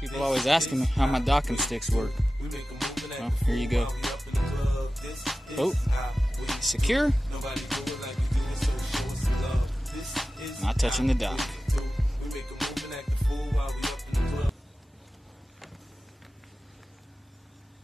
People always asking me how my docking sticks work. Well, here you go. Oh, secure. Not touching the dock.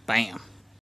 Bam.